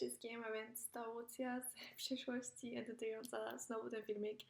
wszystkim, a więc to Łucja z przyszłości edytująca znowu ten filmik.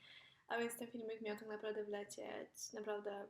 A więc ten filmik miał tak naprawdę wlecieć naprawdę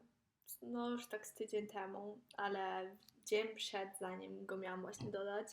no już tak z tydzień temu, ale dzień przed zanim go miałam właśnie dodać.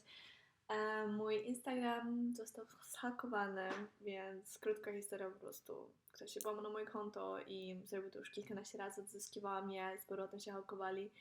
E, mój Instagram został zhakowany, więc krótka historia po prostu. Ktoś się na moje konto i zrobił to już kilkanaście razy, odzyskiwałam je z powrotem się hakowali.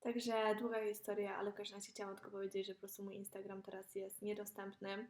Także długa historia, ale w każdym razie chciałam tylko powiedzieć, że po prostu mój Instagram teraz jest niedostępny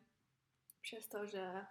przez to, że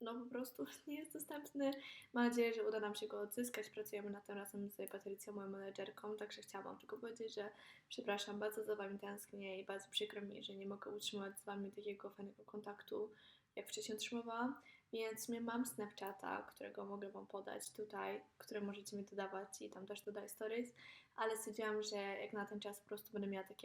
no po prostu nie jest dostępny. Mam nadzieję, że uda nam się go odzyskać. Pracujemy nad tym razem z Patrycją, moją menedżerką, także chciałam Wam tylko powiedzieć, że przepraszam, bardzo za Wami tęsknię i bardzo przykro mi, że nie mogę utrzymać z Wami takiego fajnego kontaktu, jak wcześniej utrzymywałam. Więc sumie mam Snapchata, którego mogę Wam podać tutaj, które możecie mi dodawać i tam też dodaję stories, ale stwierdziłam, że jak na ten czas po prostu będę miała tak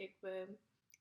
jakby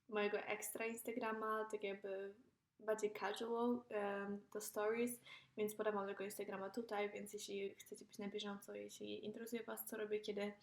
mojego ekstra Instagrama, tak jakby bardziej casual um, do stories, więc podam tego Instagrama tutaj, więc jeśli chcecie być na bieżąco, jeśli interesuje Was, co robię, kiedy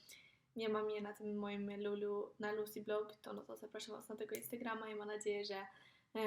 nie mam je na tym moim Lulu, na Lucy Blog, to no to zapraszam Was na tego Instagrama i mam nadzieję, że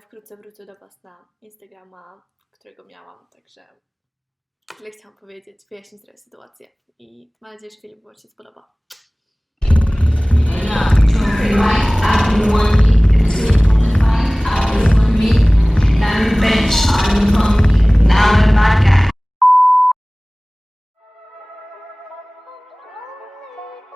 wkrótce wrócę do Was na Instagrama, którego miałam, także tyle chciałam powiedzieć, wyjaśnić trochę sytuację i mam nadzieję, że film Wam się spodoba.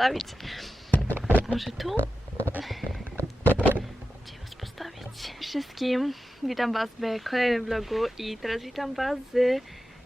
Postawić. Może tu? Gdzie was postawić? Wszystkim witam was w kolejnym vlogu i teraz witam was z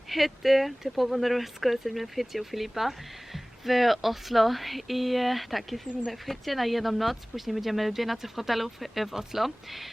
hyty typowo norwesko. Jesteśmy w hycie u Filipa w Oslo i e, tak, jesteśmy w hycie na jedną noc, później będziemy dwie noce w hotelu w, w Oslo.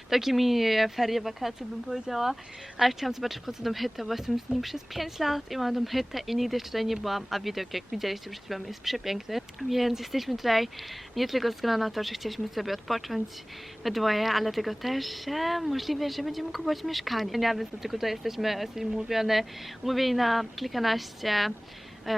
Takimi e, ferie, wakacje bym powiedziała, ale chciałam zobaczyć po co tą hytę, bo jestem z nim przez 5 lat i mam tą hytę i nigdy jeszcze tutaj nie byłam, a widok jak widzieliście przed chwilą jest przepiękny. Więc jesteśmy tutaj nie tylko ze względu na to, że chcieliśmy sobie odpocząć we dwoje, ale tego też, że możliwe, że będziemy kupować mieszkanie. Ja więc dlatego tutaj jesteśmy, jesteśmy umówione, umówieni na kilkanaście e,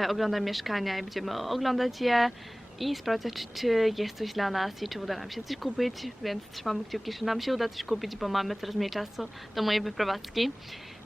oglądam mieszkania i będziemy oglądać je i sprawdzać, czy, jest coś dla nas i czy uda nam się coś kupić, więc trzymamy kciuki, że nam się uda coś kupić, bo mamy coraz mniej czasu do mojej wyprowadzki.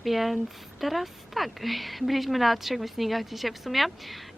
Więc teraz tak, byliśmy na trzech wyścigach dzisiaj w sumie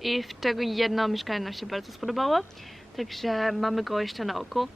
i w czego jedno mieszkanie nam się bardzo spodobało, także mamy go jeszcze na oku.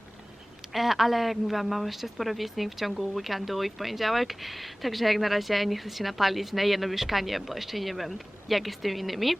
E, Ale jak mówiłam, mam jeszcze sporo wisiek w ciągu weekendu i w poniedziałek, także jak na razie nie chcę się napalić na jedno mieszkanie, bo jeszcze nie wiem jak jest z tymi innymi.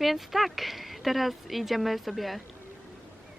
Więc tak, teraz idziemy sobie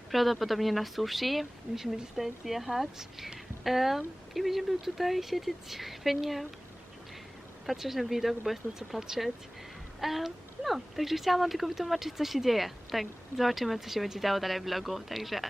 prawdopodobnie na sushi. Musimy gdzieś tutaj zjechać. E, I będziemy tutaj siedzieć fajnie, patrzeć na widok, bo jest na co patrzeć. E, no, także chciałam tylko wytłumaczyć, co się dzieje. Tak, zobaczymy, co się będzie działo dalej w vlogu, także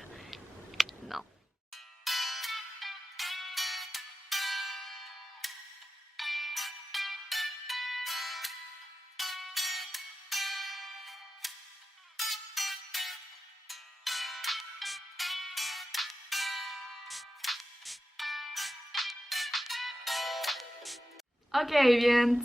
Okej, więc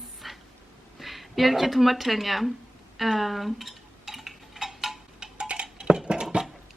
wielkie tłumaczenie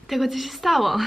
tego, co się stało.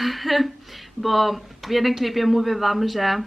Bo w jednym klipie mówię wam, że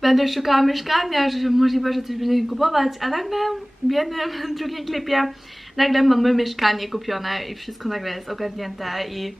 będę szukała mieszkania, że możliwe, że coś będzie kupować, a nagle w jednym, drugim klipie nagle mamy mieszkanie kupione i wszystko nagle jest ogarnięte i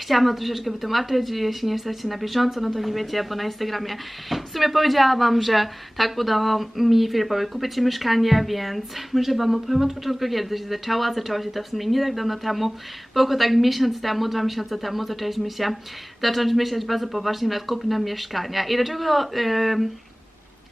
Chciałam wam troszeczkę wytłumaczyć, jeśli nie jesteście na bieżąco, no to nie wiecie, bo na Instagramie w sumie powiedziałam wam, że tak udało mi Filipowi kupić mieszkanie, więc może wam opowiem od początku, kiedy to się zaczęło. Zaczęło się to w sumie nie tak dawno temu, bo około tak miesiąc temu, dwa miesiące temu zaczęliśmy się zacząć myśleć bardzo poważnie nad kupnem mieszkania. I dlaczego... Yy,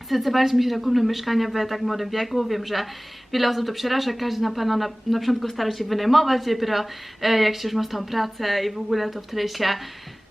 Zdecydowaliśmy się na kupno mieszkania w tak młodym wieku. Wiem, że wiele osób to przeraża, każdy na pewno na, na początku stara się wynajmować, dopiero e, jak się już ma tą pracę i w ogóle to wtedy się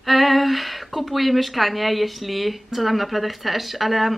e, kupuje mieszkanie, jeśli co tam naprawdę chcesz, ale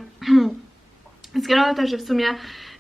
zgadnąłem też, że w sumie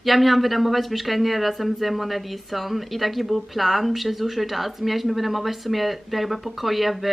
ja miałam wynajmować mieszkanie razem z Monalisą i taki był plan przez dłuższy czas. Mieliśmy wynajmować w sumie jakby pokoje w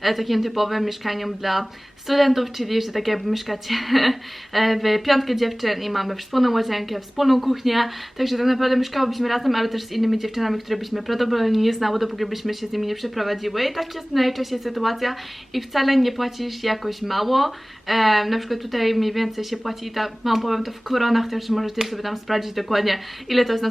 e, takim typowym mieszkaniu dla studentów, czyli że tak jakby mieszkacie e, w piątkę dziewczyn i mamy wspólną łazienkę, wspólną kuchnię, także tak naprawdę mieszkałybyśmy razem, ale też z innymi dziewczynami, które byśmy prawdopodobnie nie znały, dopóki byśmy się z nimi nie przeprowadziły. I tak jest najczęściej sytuacja i wcale nie płacisz jakoś mało, e, na przykład tutaj mniej więcej się płaci, tak wam powiem to w koronach, też możecie sobie tam sprawdzić dokładnie ile to jest na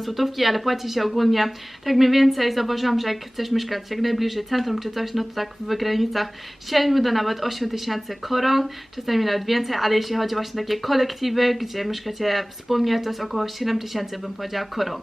złotówki, ale płaci się ogólnie tak mniej więcej, zauważyłam, że jak chcesz mieszkać jak najbliżej centrum czy coś, no to tak w granicach 7 do nawet 8 tysięcy koron, czasami nawet więcej, ale jeśli chodzi właśnie o takie kolektywy, gdzie mieszkacie wspólnie, to jest około 7 tysięcy bym powiedziała koron.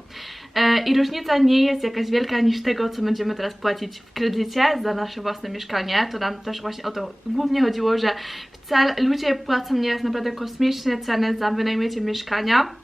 E, I różnica nie jest jakaś wielka niż tego, co będziemy teraz płacić w kredycie za nasze własne mieszkanie. To nam też właśnie o to głównie chodziło, że wcale ludzie płacą nieraz naprawdę kosmiczne ceny za wynajmiecie mieszkania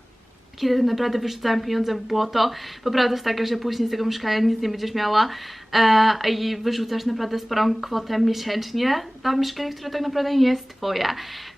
kiedy naprawdę wyrzucałem pieniądze w błoto, bo prawda jest taka, że później z tego mieszkania nic nie będziesz miała e, i wyrzucasz naprawdę sporą kwotę miesięcznie na mieszkanie, które tak naprawdę nie jest twoje.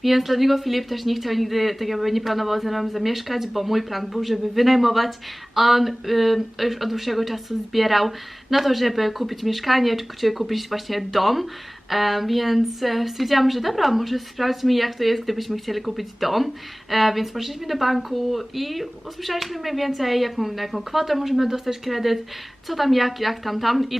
Więc dlatego Filip też nie chciał nigdy, tak jakby nie planował ze mną zamieszkać, bo mój plan był, żeby wynajmować. On y, już od dłuższego czasu zbierał na to, żeby kupić mieszkanie, czy, czy kupić właśnie dom. E, więc e, stwierdziłam, że dobra, może sprawdźmy jak to jest, gdybyśmy chcieli kupić dom. E, więc poszliśmy do banku i usłyszeliśmy mniej więcej jaką, na jaką kwotę możemy dostać kredyt, co tam, jak, jak tam, tam. I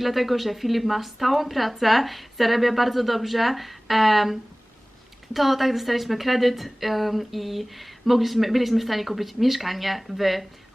dlatego, że Filip ma stałą pracę, zarabia bardzo dobrze, to tak dostaliśmy kredyt i mogliśmy, byliśmy w stanie kupić mieszkanie w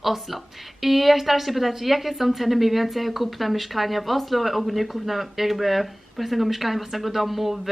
Oslo. I ja teraz się pytacie, jakie są ceny mniej więcej kupna mieszkania w Oslo, ogólnie kupna jakby własnego mieszkania, własnego domu w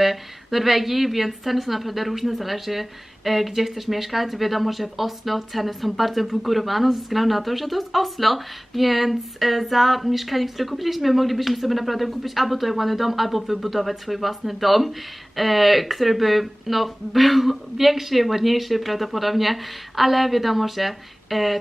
Norwegii, więc ceny są naprawdę różne, zależy e, gdzie chcesz mieszkać. Wiadomo, że w Oslo ceny są bardzo wygórowane ze względu na to, że to jest Oslo, więc e, za mieszkanie, które kupiliśmy, moglibyśmy sobie naprawdę kupić albo tutaj dom, albo wybudować swój własny dom, e, który by no, był większy, ładniejszy prawdopodobnie, ale wiadomo, że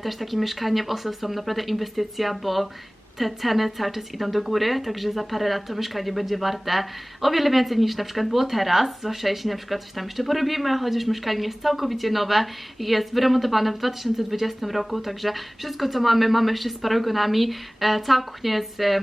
też takie mieszkania w Oslo są naprawdę inwestycja, bo te ceny cały czas idą do góry, także za parę lat to mieszkanie będzie warte o wiele więcej niż na przykład było teraz, zwłaszcza jeśli na przykład coś tam jeszcze porobimy, chociaż mieszkanie jest całkowicie nowe i jest wyremontowane w 2020 roku, także wszystko co mamy, mamy jeszcze z paragonami, e, cała kuchnia jest e,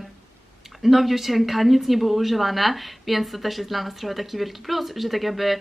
nic nie było używane, więc to też jest dla nas trochę taki wielki plus, że tak jakby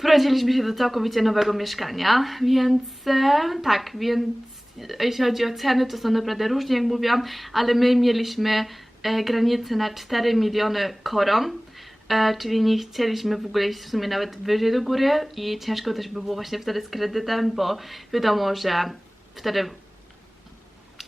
wprowadziliśmy się do całkowicie nowego mieszkania, więc e, tak, więc jeśli chodzi o ceny, to są naprawdę różnie, jak mówiłam, ale my mieliśmy e, granicę na 4 miliony koron, e, czyli nie chcieliśmy w ogóle iść w sumie nawet wyżej do góry i ciężko też by było właśnie wtedy z kredytem, bo wiadomo, że wtedy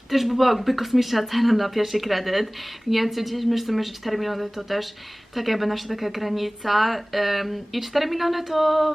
też by była jakby kosmiczna cena na pierwszy kredyt, więc wiedzieliśmy w sumie, że 4 miliony to też tak jakby nasza taka granica Ym, i 4 miliony to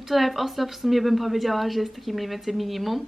tutaj w Oslo w sumie bym powiedziała, że jest takie mniej więcej minimum.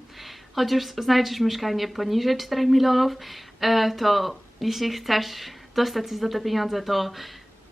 Chociaż znajdziesz mieszkanie poniżej 4 milionów, e, to jeśli chcesz dostać za te pieniądze, to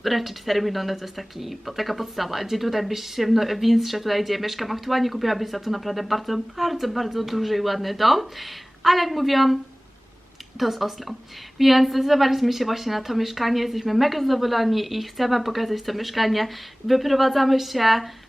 raczej 4 miliony to jest taki, taka podstawa, gdzie tutaj byś się no, w Winstrze, tutaj gdzie mieszkam aktualnie, kupiłabyś za to naprawdę bardzo, bardzo, bardzo duży i ładny dom. Ale jak mówiłam, to z Oslo. Więc zdecydowaliśmy się właśnie na to mieszkanie, jesteśmy mega zadowoleni i chcę Wam pokazać to mieszkanie. Wyprowadzamy się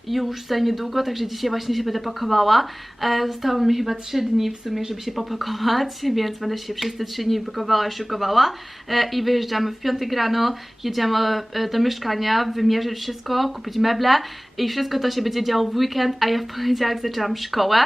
już za niedługo, także dzisiaj właśnie się będę pakowała. E, zostało mi chyba 3 dni w sumie, żeby się popakować, więc będę się przez te 3 dni pakowała i szykowała. E, I wyjeżdżamy w piątek rano, jedziemy e, do mieszkania, wymierzyć wszystko, kupić meble i wszystko to się będzie działo w weekend, a ja w poniedziałek zaczęłam szkołę.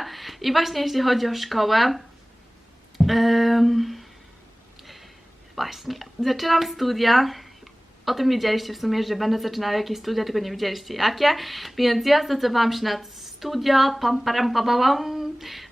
I właśnie jeśli chodzi o szkołę, em, Właśnie, zaczynam studia. O tym wiedzieliście w sumie, że będę zaczynała jakieś studia, tylko nie wiedzieliście jakie. Więc ja zdecydowałam się na studia, pam param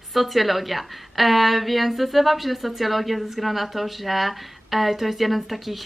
socjologia. E, więc zdecydowałam się na socjologię ze względu na to, że e, to jest jeden z takich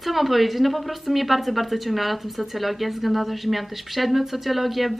co mam powiedzieć? No po prostu mnie bardzo, bardzo ciągnęło na tą socjologię, ze względu na to, że miałam też przedmiot socjologię w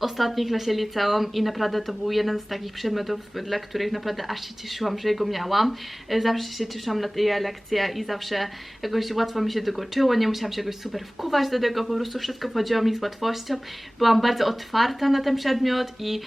ostatniej klasie liceum i naprawdę to był jeden z takich przedmiotów, dla których naprawdę aż się cieszyłam, że jego miałam. E, Zawsze się cieszyłam na tej lekcje i zawsze jakoś łatwo mi się tego uczyło, nie musiałam się jakoś super wkuwać do tego, po prostu wszystko wchodziło mi z łatwością. Byłam bardzo otwarta na ten przedmiot i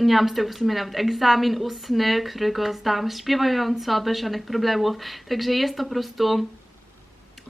miałam z tego w sumie nawet egzamin ustny, którego zdałam śpiewająco, bez żadnych problemów, także jest to po prostu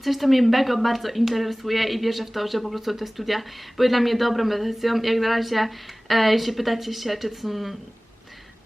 coś, co mnie mega bardzo interesuje i wierzę w to, że po prostu te studia były dla mnie dobrą decyzją. Jak na razie, e, jeśli pytacie się, czy to są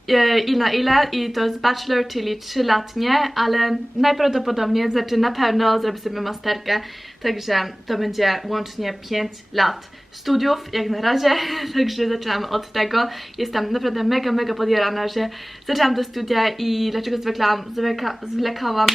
e, i na ile i to jest bachelor, czyli 3 latnie, ale najprawdopodobniej, znaczy na pewno zrobię sobie masterkę, także to będzie łącznie 5 lat studiów jak na razie, także zaczęłam od tego. Jestem naprawdę mega, mega podjarana, że zaczęłam te studia i dlaczego zwlekałam, zwleka, zwlekałam,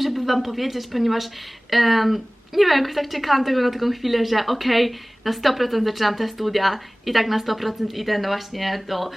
żeby wam powiedzieć, ponieważ em, nie wiem, jakoś tak czekałam tego na taką chwilę, że okej, na 100% zaczynam te studia i tak na 100% idę no właśnie do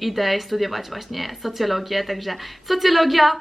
idę studiować właśnie socjologię, także socjologia.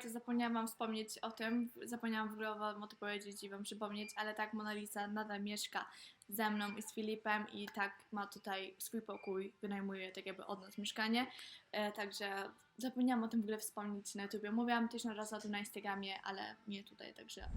To zapomniałam wam wspomnieć o tym, zapomniałam w ogóle wam o tym powiedzieć i wam przypomnieć, ale tak Mona Lisa nadal mieszka ze mną i z Filipem i tak ma tutaj swój pokój, wynajmuje tak jakby od nas mieszkanie, e, także zapomniałam o tym w ogóle wspomnieć na YouTubie. Mówiłam tysiąc razy o tym na Instagramie, ale nie tutaj, także...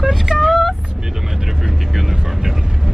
Koczkos! Speedometer funker kun du fart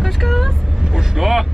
Koczkos! Oslo!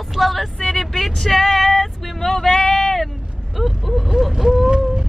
Oslo the city bitches! We're moving! Ooh, ooh, ooh, ooh.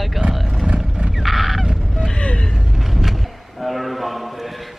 Oh god.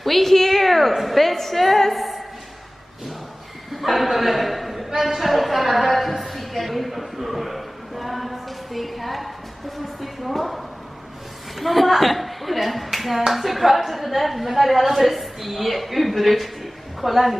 We here, bitches!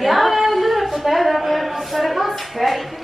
Ja, jag på det. En massa inte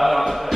någon.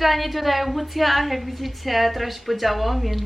Kochani, tutaj Łucja, jak widzicie trochę się podziało, więc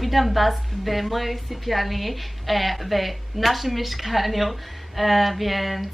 witam Was w mojej sypialni, e, w naszym mieszkaniu, e, więc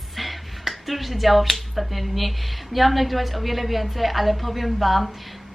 dużo się działo przez ostatnie dni. Miałam nagrywać o wiele więcej, ale powiem Wam,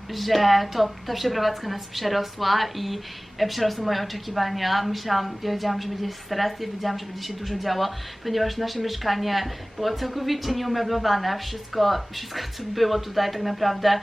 że to ta przeprowadzka nas przerosła i e, przerosła moje oczekiwania. Myślałam, wiedziałam, że będzie stres i wiedziałam, że będzie się dużo działo, ponieważ nasze mieszkanie było całkowicie nieumeblowane. Wszystko, wszystko co było tutaj tak naprawdę,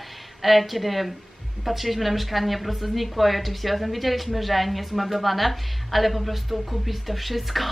kiedy patrzyliśmy na mieszkanie, po prostu znikło i oczywiście o tym wiedzieliśmy, że nie jest umeblowane, ale po prostu kupić to wszystko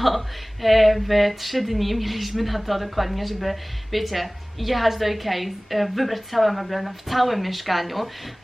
e, w trzy dni mieliśmy na to dokładnie, żeby, wiecie, jechać do Ikei, e, wybrać całe meble w całym mieszkaniu,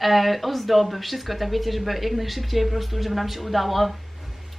e, ozdoby, wszystko tak wiecie, żeby jak najszybciej po prostu, żeby nam się udało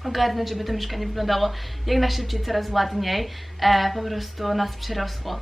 ogarnąć, żeby to mieszkanie wyglądało jak najszybciej, coraz ładniej. E, po prostu nas przerosło.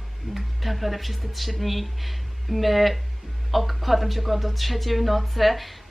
Naprawdę przez te trzy dni my kładłam się około do trzeciej w nocy,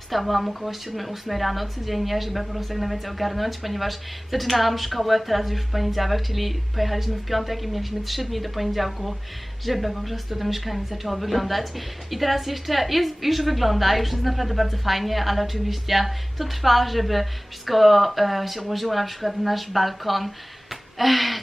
wstawałam około 7-8 rano codziennie, żeby po prostu jak najwięcej ogarnąć, ponieważ zaczynałam szkołę teraz już w poniedziałek, czyli pojechaliśmy w piątek i mieliśmy 3 dni do poniedziałku, żeby po prostu to mieszkanie zaczęło wyglądać. I teraz jeszcze jest, już wygląda, już jest naprawdę bardzo fajnie, ale oczywiście to trwa, żeby wszystko e, się ułożyło, na przykład nasz balkon.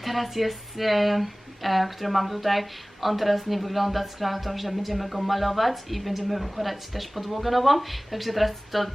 Teraz jest, e, e, który mam tutaj, on teraz nie wygląda ze względu na to, że będziemy go malować i będziemy wykładać też podłogę nową, także teraz to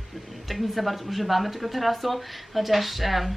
tak nie za bardzo używamy tego terasu, chociaż em,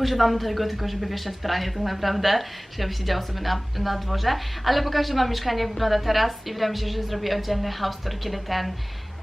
używamy tego tylko, żeby wieszać pranie tak naprawdę, żeby się działo sobie na, na dworze, ale pokażę Wam mieszkanie jak wygląda teraz i wydaje mi się, że zrobię oddzielny house tour, kiedy ten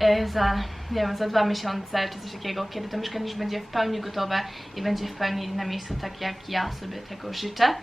e, za, nie wiem, za dwa miesiące czy coś takiego, kiedy to mieszkanie już będzie w pełni gotowe i będzie w pełni na miejscu tak jak ja sobie tego życzę,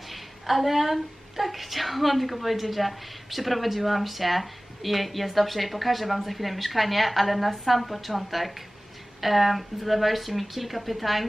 ale tak chciałam tylko powiedzieć, że przyprowadziłam się i jest dobrze i pokażę Wam za chwilę mieszkanie, ale na sam początek em, zadawaliście mi kilka pytań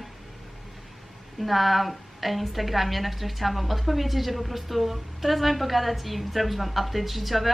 na Instagramie, na które chciałam Wam odpowiedzieć, że po prostu teraz z Wami pogadać i zrobić Wam update życiowy.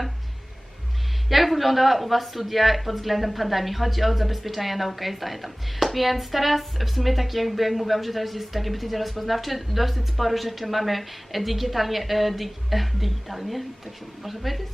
Jak wygląda u Was studia pod względem pandemii? Chodzi o zabezpieczenie nauka i zdanie tam. Więc teraz w sumie tak jakby jak mówiłam, że teraz jest tak jakby tydzień rozpoznawczy, dosyć sporo rzeczy mamy e, digitalnie, e, dig, e, digitalnie, tak się można powiedzieć?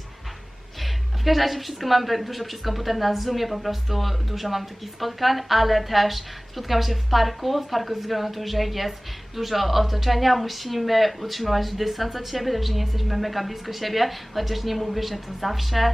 W każdym razie wszystko mamy dużo przez komputer na Zoomie, po prostu dużo mam takich spotkań, ale też spotkamy się w parku, w parku ze względu na to, że jest dużo otoczenia, musimy utrzymywać dystans od siebie, także nie jesteśmy mega blisko siebie, chociaż nie mówię, że to zawsze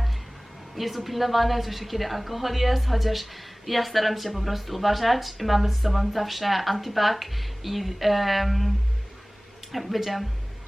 jest upilnowane, zwłaszcza kiedy alkohol jest, chociaż ja staram się po prostu uważać. Mamy ze sobą zawsze antibac i um, będzie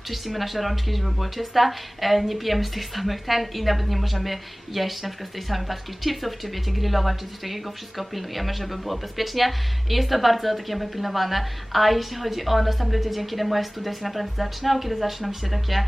czyścimy nasze rączki, żeby było czyste, e, nie pijemy z tych samych ten i nawet nie możemy jeść na przykład z tej samej paczki chipsów, czy wiecie, grillować, czy coś takiego, wszystko pilnujemy, żeby było bezpiecznie i jest to bardzo takie wypilnowane. A jeśli chodzi o następny tydzień, kiedy moje studia się naprawdę zaczynają, kiedy zaczną się takie,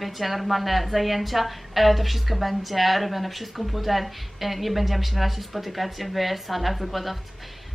wiecie, normalne zajęcia, e, to wszystko będzie robione przez komputer, e, nie będziemy się na razie spotykać w salach wykładowców.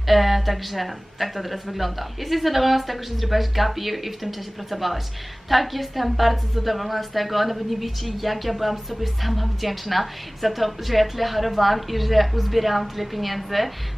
E, także tak to teraz wygląda. Jesteś zadowolona z tego, że zrobiłaś gap year i w tym czasie pracowałaś. Tak, jestem bardzo zadowolona z tego. Nawet nie wiecie, jak ja byłam sobie sama wdzięczna za to, że ja tyle harowałam i że uzbierałam tyle pieniędzy,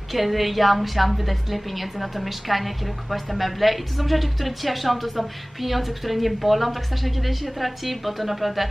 kiedy ja musiałam wydać tyle pieniędzy na to mieszkanie, kiedy kupować te meble. I to są rzeczy, które cieszą, to są pieniądze, które nie bolą tak strasznie, kiedy się traci, bo to naprawdę,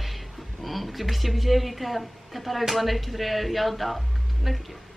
mm, gdybyście widzieli te, te paragony, które ja oddałam, na które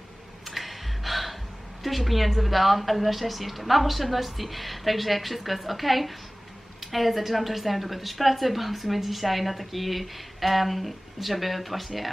dużo pieniędzy wydałam, ale na szczęście jeszcze mam oszczędności, także wszystko jest ok. E, Zaczynam też za niedługo też pracę, byłam w sumie dzisiaj na takiej, em, żeby właśnie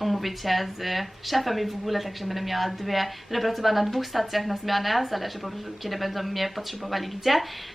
umówić się z szefem i w ogóle, także będę miała dwie, będę pracowała na dwóch stacjach na zmianę, zależy po prostu kiedy będą mnie potrzebowali gdzie,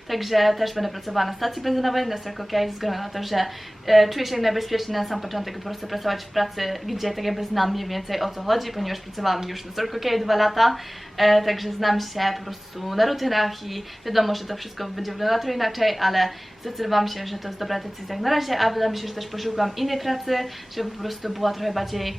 także też będę pracowała na stacji benzynowej, na Circle K, ze względu na to, że e, czuję się najbezpieczniej na sam początek po prostu pracować w pracy, gdzie tak jakby znam mniej więcej o co chodzi, ponieważ pracowałam już na Circle K dwa lata, e, także znam się po prostu na rutynach i wiadomo, że to wszystko będzie wyglądało inaczej, ale zdecydowałam się, że to jest dobra decyzja jak na razie, a wydaje mi się, że też poszukałam innej pracy, żeby po prostu była trochę bardziej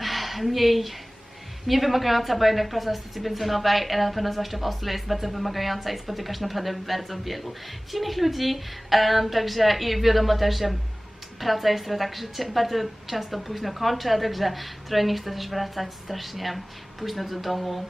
eh, mniej mniej wymagająca, bo jednak praca na stacji benzynowej, e, na pewno zwłaszcza w Oslo jest bardzo wymagająca i spotykasz naprawdę bardzo wielu dziwnych ludzi, em, także i wiadomo też, że praca jest trochę tak, że bardzo często późno kończę, także trochę nie chcę też wracać strasznie późno do domu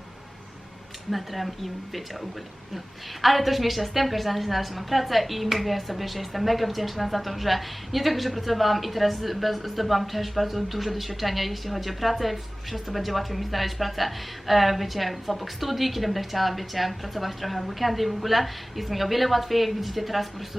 metrem i wiecie ogólnie. No. Ale już mniejsza z tym, na razie mam pracę i mówię sobie, że jestem mega wdzięczna za to, że nie tylko, że pracowałam i teraz zdobyłam też bardzo duże doświadczenie, jeśli chodzi o pracę, przez to będzie łatwiej mi znaleźć pracę, e, wiecie, w obok studii, kiedy będę chciała, wiecie, pracować trochę w weekendy i w ogóle jest mi o wiele łatwiej, jak widzicie teraz po prostu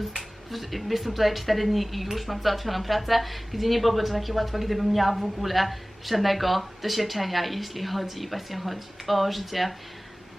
jestem tutaj 4 dni i już mam załatwioną pracę, gdzie nie byłoby to takie łatwe, gdybym miała w ogóle żadnego doświadczenia, jeśli chodzi właśnie chodzi o życie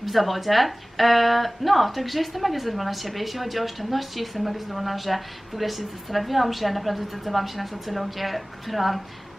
w zawodzie. E, no, także jestem mega zadowolona z siebie. Jeśli chodzi o oszczędności, jestem mega zadowolona, że w ogóle się zastanowiłam, że naprawdę zdecydowałam się na socjologię, która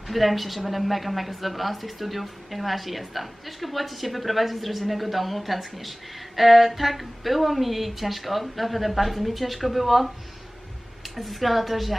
wydaje mi się, że będę mega, mega zadowolona z tych studiów, jak na razie jestem. Ciężko było Ci się wyprowadzić z rodzinnego domu, tęsknisz. E, tak, było mi ciężko, naprawdę bardzo mi ciężko było, ze względu na to, że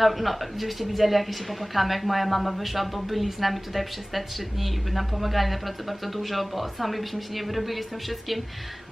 no, no, żebyście widzieli, jak ja się popłakałam, jak moja mama wyszła, bo byli z nami tutaj przez te trzy dni i by nam pomagali naprawdę bardzo dużo, bo sami byśmy się nie wyrobili z tym wszystkim,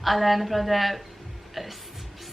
ale naprawdę e,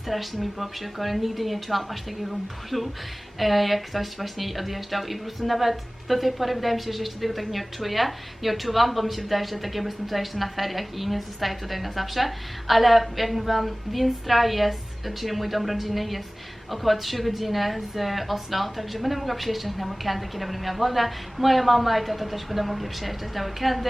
strasznie mi było przykro, ale nigdy nie czułam aż takiego bólu, e, jak ktoś właśnie odjeżdżał i po prostu nawet do tej pory wydaje mi się, że jeszcze tego tak nie odczuję, nie odczuwam, bo mi się wydaje, że tak jakby jestem tutaj jeszcze na feriach i nie zostaję tutaj na zawsze, ale jak mówiłam, Winstra jest, czyli mój dom rodzinny jest około 3 godziny z Oslo, także będę mogła przyjeżdżać na weekendy, kiedy będę miała wolne. Moja mama i tata też będą mogli przyjeżdżać na weekendy.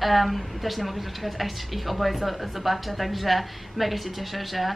Em, też nie mogę doczekać, aż ich oboje zo- zobaczę, także mega się cieszę, że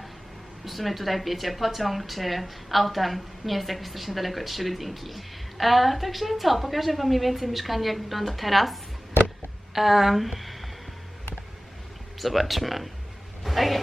w sumie tutaj wiecie, pociąg czy autem nie jest jakoś strasznie daleko, 3 godzinki. E, także co, pokażę wam mniej więcej mieszkanie, jak wygląda teraz. Em, zobaczmy. Okay.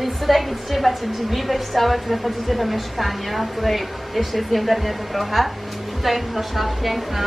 Więc tutaj widzicie, macie drzwi wejściowe, które wchodzicie do mieszkania. Tutaj jeszcze jest nieogarnięte trochę. Tutaj jest nasza piękna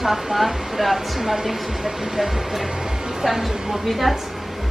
szafa, która trzyma większość takich rzeczy, których nie chcemy, żeby było widać.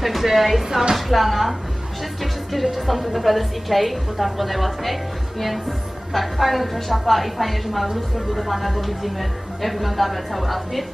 Także jest cała szklana. Wszystkie, wszystkie rzeczy są tak naprawdę z Ikei, bo tam było najłatwiej. Więc tak, fajna duża szafa i fajnie, że mamy lustro budowane, bo widzimy jak wygląda cały outfit.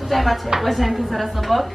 Tutaj macie łazienkę zaraz obok.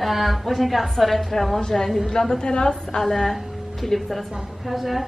E, łazienka, sorry, która może nie wygląda teraz, ale Filip zaraz wam pokaże.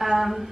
Em,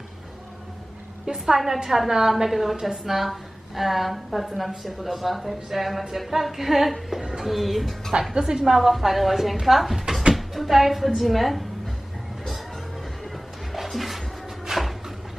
jest fajna, czarna, mega nowoczesna. E, bardzo nam się podoba, także macie pralkę i tak, dosyć mała, fajna łazienka. Tutaj wchodzimy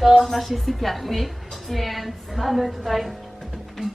do naszej sypialni, więc mamy tutaj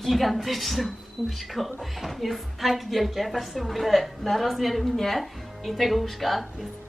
gigantyczne łóżko. Jest tak wielkie, patrzcie w ogóle na rozmiar mnie i tego łóżka. Jest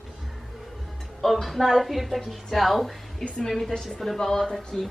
o, no ale Filip taki chciał i w sumie mi też się spodobało taki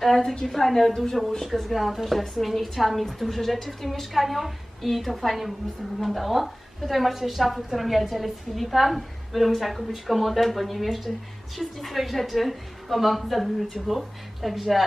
e, takie fajne, duże łóżko z na to, że w sumie nie chciałam mieć dużo rzeczy w tym mieszkaniu i to fajnie po prostu wyglądało. Tutaj macie szafę, którą ja dzielę z Filipem. Będę musiała kupić komodę, bo nie mieszczę wszystkich swoich rzeczy, bo mam za dużo ciuchów. Także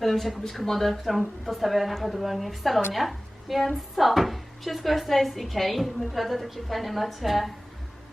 będę musiała kupić komodę, którą postawię najprawdopodobniej w salonie. Więc co? Wszystko jest tutaj z Ikei. Naprawdę takie fajne macie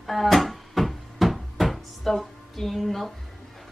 um, no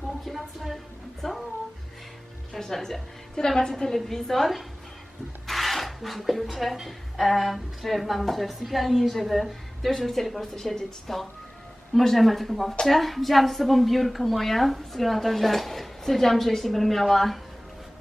półki nocne, co? W każdym razie. Tutaj macie telewizor, duże klucze, e, które mamy tutaj w sypialni, żeby gdybyśmy chcieli po prostu siedzieć, to możemy taką opcję. Wzięłam ze sobą biurko moje, ze względu na to, że stwierdziłam, że jeśli będę miała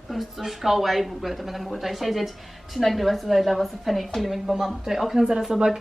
po prostu szkołę i w ogóle to będę mogła tutaj siedzieć, czy nagrywać tutaj dla Was fajny filmik, bo mam tutaj okno zaraz obok.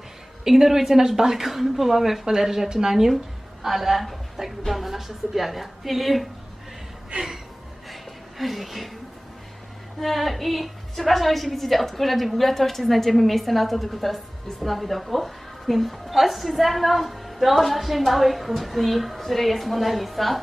Ignorujcie nasz balkon, bo mamy w cholerę rzeczy na nim, ale tak wygląda nasza sypialnia. Filip! E, I przepraszam, jeśli widzicie odkurzacz i w ogóle to jeszcze znajdziemy miejsce na to, tylko teraz jest na widoku. Więc chodźcie ze mną do naszej małej kuchni, w której jest Mona Lisa.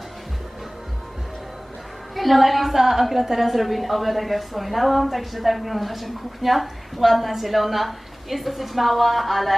Mona Lisa akurat teraz robi obiad, jak ja wspominałam, także tak wygląda nasza kuchnia. Ładna, zielona. Jest dosyć mała, ale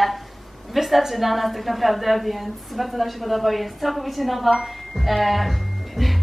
wystarczy dla nas tak naprawdę, więc bardzo nam się podoba. Jest całkowicie nowa. E,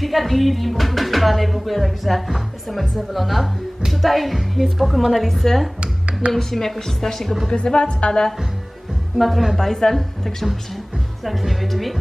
Piccadilly był używany w ogóle, także jestem bardzo zadowolona. Tutaj jest pokój Mona Lisy. Nie musimy jakoś strasznie go pokazywać, ale ma trochę bajzel, także może zamkniemy drzwi.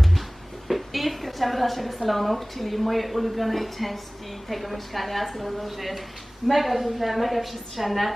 I wkraczamy do naszego salonu, czyli mojej ulubionej części tego mieszkania, z że jest mega duże, mega przestrzenne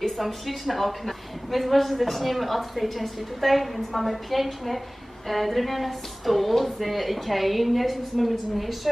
i są śliczne okna. Więc może zaczniemy od tej części tutaj, więc mamy piękny e, drewniany stół z Ikei. Mieliśmy w sumie mieć mniejszy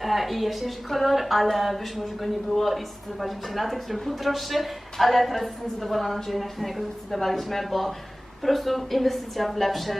e, i jaśniejszy kolor, ale wyszło, że go nie było i zdecydowaliśmy się na ten, który był droższy, ale teraz jestem zadowolona, że jednak na niego zdecydowaliśmy, bo po prostu inwestycja w lepszy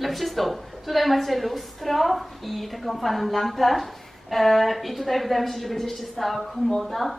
lepszy stół. Tutaj macie lustro i taką fajną lampę. E, I tutaj wydaje mi się, że będzie jeszcze stała komoda.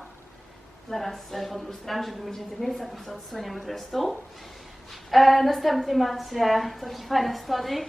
Zaraz e, pod lustrem, żeby mieć więcej miejsca, po prostu odsłoniemy trochę stół. E, następnie macie taki fajny stolik,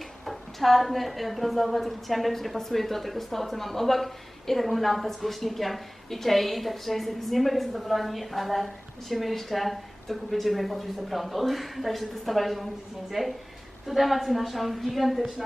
czarny, brązowy, taki ciemny, który pasuje do tego stołu, co mam obok. I taką lampę z głośnikiem Ikei, także jesteśmy z niej mega zadowoleni, ale musimy jeszcze dokupić, żeby podnieść do prądu. także testowaliśmy gdzieś indziej. Tutaj macie naszą gigantyczną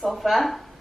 sofę,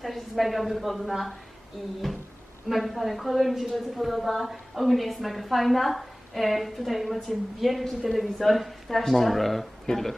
też jest mega wygodna i mega fajny kolor, mi się bardzo podoba, ogólnie jest mega fajna. E, tutaj macie wielki telewizor, też Många hyllor.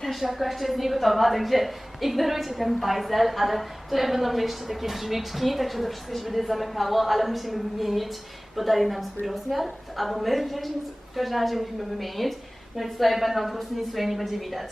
też szafka jeszcze jest nie gotowa, także ignorujcie ten bajzel, ale tutaj będą jeszcze takie drzwiczki, także to wszystko się będzie zamykało, ale musimy wymienić, bo dali nam swój rozmiar, albo my wzięliśmy, w każdym razie musimy wymienić, więc tutaj będą po prostu nic tutaj nie będzie widać.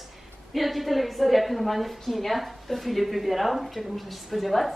Wielki telewizor, jak normalnie w kinie, to Filip wybierał, czego można się spodziewać.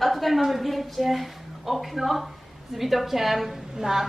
A tutaj mamy wielkie okno z widokiem na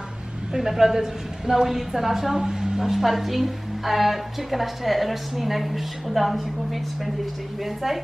tak naprawdę na ulicę naszą, nasz parking. E, kilkanaście roślinek już udało mi się kupić, będzie jeszcze ich więcej.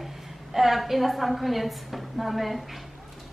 I na sam koniec mamy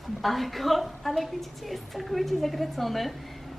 balkon, ale widzicie jest całkowicie zagracony.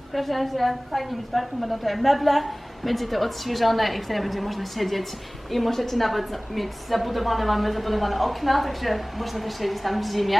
W każdym razie fajnie mieć balkon, będą tutaj meble, będzie to odświeżone i wtedy będzie można siedzieć i możecie nawet mieć zabudowane, mamy zabudowane okna, także można też siedzieć tam w zimie,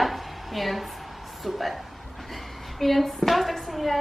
więc super. Więc to jest tak w sumie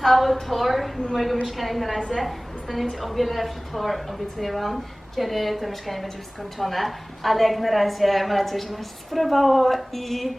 cały tour mojego mieszkania na razie. Dostaniecie o wiele lepszy tour, obiecuję Wam, kiedy to mieszkanie będzie już skończone. Ale jak na razie mam nadzieję, że Wam się spodobało i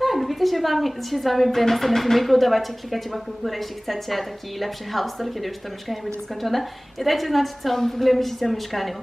tak, widzę się, wam, się z Wami w następnym filmiku. Dawajcie, klikajcie łapkę w górę, jeśli chcecie taki lepszy house tour, kiedy już to mieszkanie będzie skończone. I dajcie znać, co w ogóle myślicie o mieszkaniu.